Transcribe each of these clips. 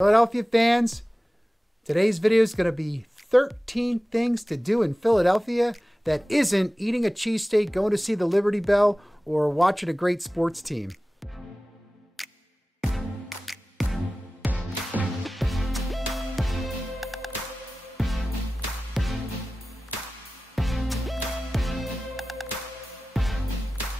Philadelphia fans, today's video is going to be 13 things to do in Philadelphia that isn't eating a cheesesteak, going to see the Liberty Bell, or watching a great sports team.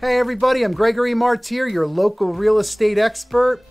Hey everybody, I'm Gregory Martire, your local real estate expert.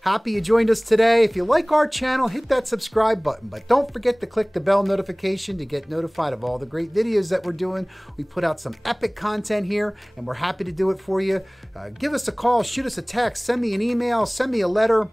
Happy you joined us today. If you like our channel, hit that subscribe button, but don't forget to click the bell notification to get notified of all the great videos that we're doing. We put out some epic content here, and we're happy to do it for you. Uh, give us a call, shoot us a text, send me an email, send me a letter,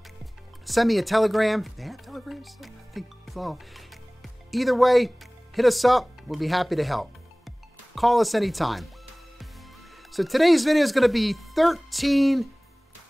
send me a telegram. They have telegrams? I think so. Either way, hit us up. We'll be happy to help. Call us anytime. So today's video is going to be 13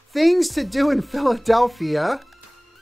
things to do in Philadelphia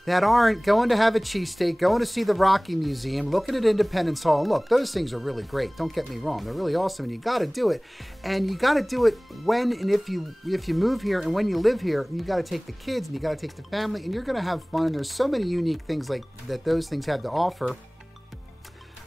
that aren't going to have a cheesesteak, going to see the Rocky Museum, looking at Independence Hall. And look, those things are really great. Don't get me wrong; they're really awesome, and you got to do it. And you got to do it when and if you if you move here and when you live here. You got to take the kids and you got to take the family, and you're going to have fun. And there's so many unique things like that those things have to offer.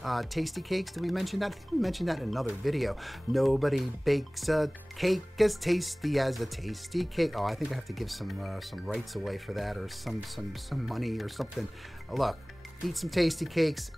Uh, Tastykakes, did we mention that? I think we mentioned that in another video. Nobody bakes a cake as tasty as a Tastykake. Oh, I think I have to give some uh, some rights away for that or some some some money or something. Look, eat some Tastykakes,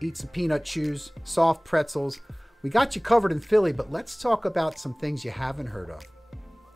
eat some peanut chews, soft pretzels. We got you covered in Philly, but let's talk about some things you haven't heard of.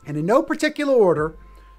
And in no particular order,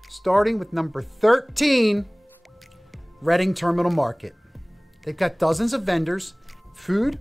starting with number 13, Reading Terminal Market. They've got dozens of vendors food,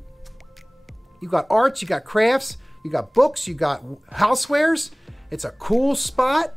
you got arts, you got crafts, you got books, you got housewares. It's a cool spot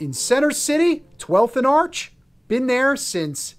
in Center City, 12th and Arch. Been there since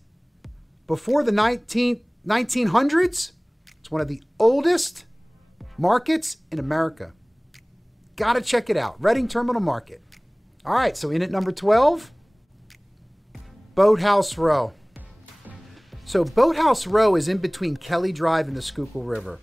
before the 19, 1900s. It's one of the oldest markets in America. Got to check it out. Reading Terminal Market. All right, so in at number 12, Boathouse Row. So Boathouse Row is in between Kelly Drive and the Schuylkill River.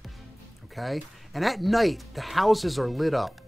Okay? And at night, the houses are lit up.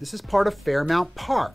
This is part of Fairmount Park.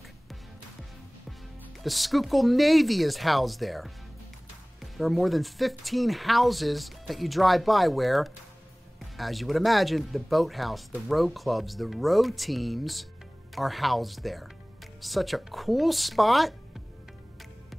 The Schuylkill Navy is housed there. There are more than 15 houses that you drive by where, as you would imagine, the boathouse, the row clubs, the row teams are housed there. Such a cool spot.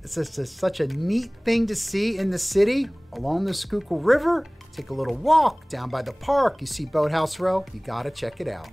It's just a, such a neat thing to see in the city along the Schuylkill River. Take a little walk down by the park. You see Boathouse Row. You got to check it out.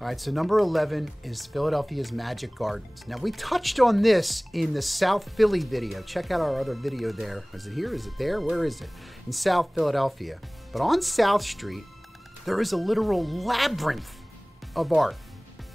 All right, so number 11 is Philadelphia's Magic Gardens. Now, we touched on this in the South Philly video. Check out our other video there. Is it here? Is it there? Where is it? In South Philadelphia. But on South Street, there is a literal labyrinth of art.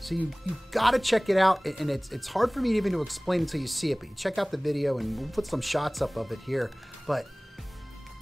So you you got to check it out, and it's it's hard for me even to explain until you see it. But you check out the video, and we'll put some shots up of it here. But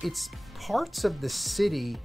it's parts of the city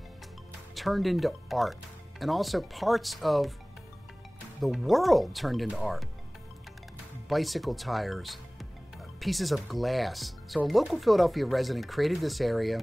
turned into art, and also parts of the world turned into art. Bicycle tires, uh, pieces of glass. So a local Philadelphia resident created this area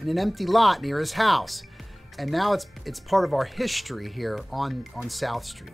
in an empty lot near his house, and now it's it's part of our history here on on South Street.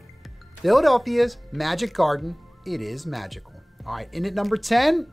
Philadelphia's Magic Garden, it is magical. All right, in at number 10,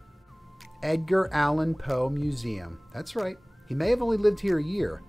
Edgar Allan Poe Museum. That's right. He may have only lived here a year,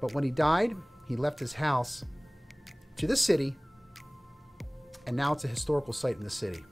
but when he died, he left his house to the city, and now it's a historical site in the city.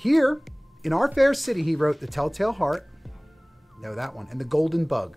Here, in our fair city, he wrote The Telltale Heart, no, that one, and The Golden Bug.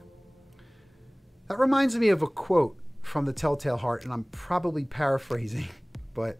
That reminds me of a quote from the Telltale Heart, and I'm probably paraphrasing, but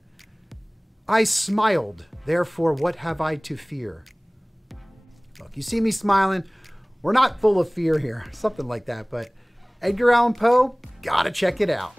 I smiled, therefore, what have I to fear? Look, you see me smiling. We're not full of fear here, something like that, but Edgar Allan Poe, gotta check it out.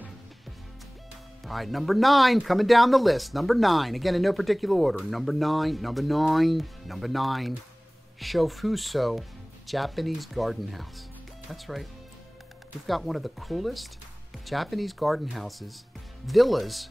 All right, number nine, coming down the list. Number nine, again in no particular order. Number nine, number nine, number nine, Shofuso Japanese Garden House. That's right. We've got one of the coolest Japanese garden houses, villas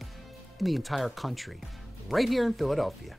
in the entire country, right here in Philadelphia.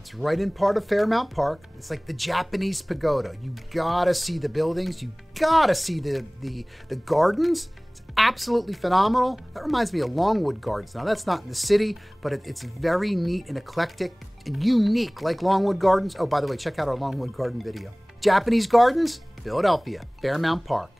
It's right in part of Fairmount Park. It's like the Japanese pagoda. You gotta see the buildings. You gotta see the the, the gardens. It's absolutely phenomenal. That reminds me of Longwood Gardens. Now, that's not in the city, but it, it's very neat and eclectic and unique like Longwood Gardens. Oh, by the way, check out our Longwood Garden video. Japanese Gardens, Philadelphia, Fairmount Park.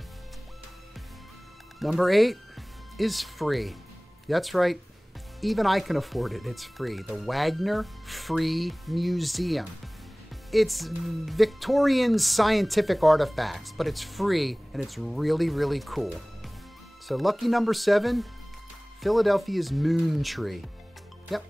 Number eight is free. That's right. Even I can afford it. It's free. The Wagner Free Museum. It's Victorian scientific artifacts, but it's free and it's really, really cool. So, lucky number seven Philadelphia's Moon Tree. Yep.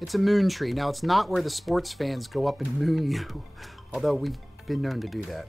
It's a moon tree. Now, it's not where the sports fans go up and moon you, although we've been known to do that.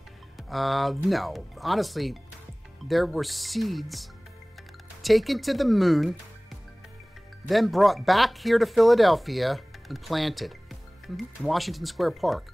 Uh, no, honestly, there were seeds taken to the moon, then brought back here to Philadelphia and planted mm-hmm. in Washington Square Park.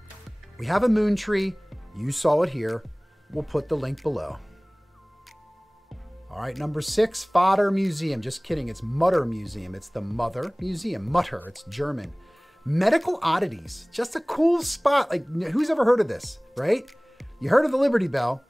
We have a moon tree. You saw it here. We'll put the link below. All right, number six, Fodder Museum. Just kidding, it's Mutter Museum. It's the Mother Museum. Mutter, it's German. Medical oddities. Just a cool spot. Like, who's ever heard of this, right? You heard of the Liberty Bell,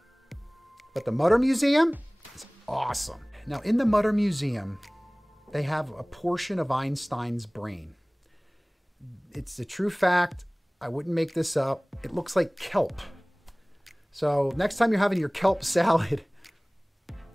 but the Mutter Museum is awesome. Now, in the Mutter Museum, they have a portion of Einstein's brain. It's a true fact. I wouldn't make this up. It looks like kelp. So, next time you're having your kelp salad,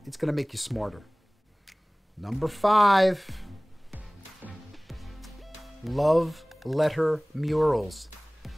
it's going to make you smarter. Number five love letter murals.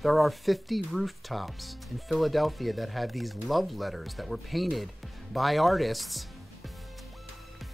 There are 50 rooftops in Philadelphia that have these love letters that were painted by artists.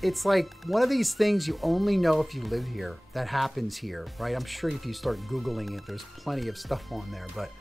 It's like one of these things you only know if you live here. That happens here, right? I'm sure if you start Googling it, there's plenty of stuff on there. But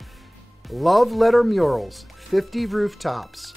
love letter murals, 50 rooftops.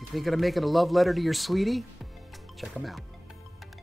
You thinking of making a love letter to your sweetie? Check them out.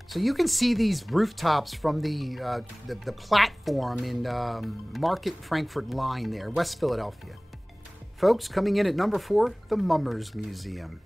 So you can see these rooftops from the uh, the, the, platform in um, Market Frankford Line there, West Philadelphia. Folks, coming in at number four, the Mummers Museum.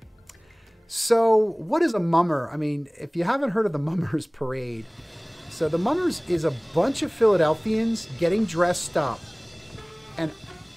So, what is a mummer? I mean, if you haven't heard of the Mummers Parade, so the Mummers is a bunch of Philadelphians getting dressed up and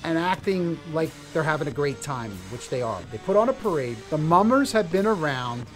and acting like they're having a great time, which they are. They put on a parade. The mummers have been around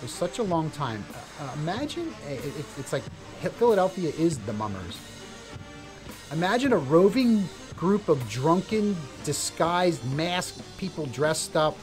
for such a long time. Uh, uh imagine it, it, it's like Philadelphia is the mummers. Imagine a roving group of drunken, disguised, masked people dressed up.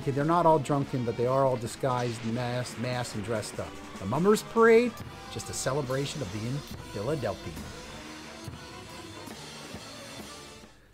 Okay, they're not all drunken, but they are all disguised, masked, masked, and dressed up. The Mummers Parade, just a celebration of being Philadelphia.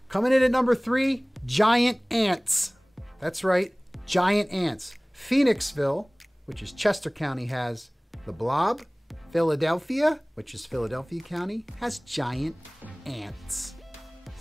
Coming in at number three, giant ants. That's right, giant ants. Phoenixville, which is Chester County, has the blob. Philadelphia, which is Philadelphia County, has giant ants.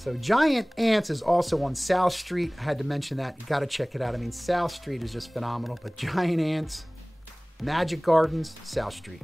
So Giant Ants is also on South Street. I had to mention that. You got to check it out. I mean, South Street is just phenomenal, but Giant Ants, Magic Gardens, South Street.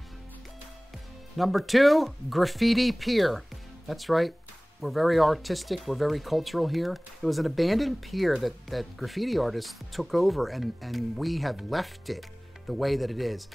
Number two, Graffiti Pier. That's right. We're very artistic. We're very cultural here. It was an abandoned pier that, that graffiti artists took over, and, and we have left it the way that it is.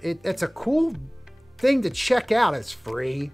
It, it's a cool thing to check out. It's free.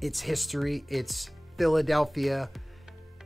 It's history. It's Philadelphia.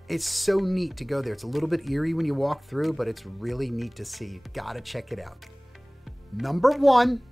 It's so neat to go there. It's a little bit eerie when you walk through, but it's really neat to see. You've got to check it out. Number one,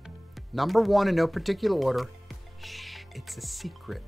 number one in no particular order. Shh, it's a secret.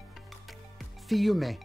Fiume.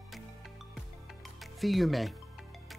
Fiume.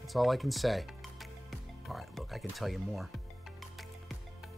That's all I can say. All right, look, I can tell you more.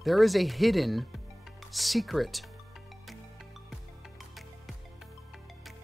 There is a hidden secret.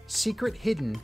Secret hidden.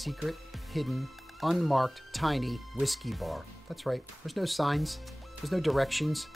Secret hidden unmarked tiny whiskey bar. That's right. There's no signs. There's no directions.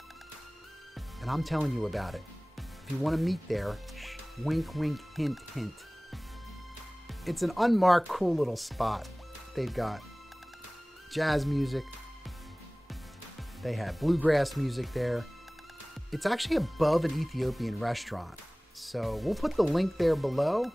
And I'm telling you about it. If you want to meet there, wink, wink, hint, hint it's an unmarked, cool little spot. They've got jazz music. They have bluegrass music there. It's actually above an Ethiopian restaurant. So we'll put the link there below.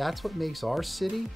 That's what makes our city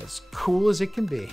as cool as it can be.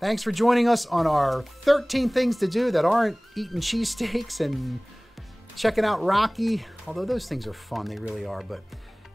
Thanks for joining us on our 13 things to do that aren't eating cheesesteaks and checking out Rocky. Although those things are fun, they really are. But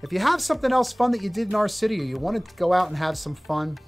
if you have something else fun that you did in our city or you wanted to go out and have some fun,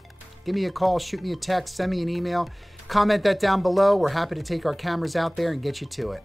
give me a call, shoot me a text, send me an email. comment that down below. We're happy to take our cameras out there and get you to it.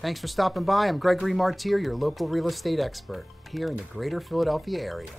Thanks for stopping by. I'm Gregory Martire, your local real estate expert here in the greater Philadelphia area.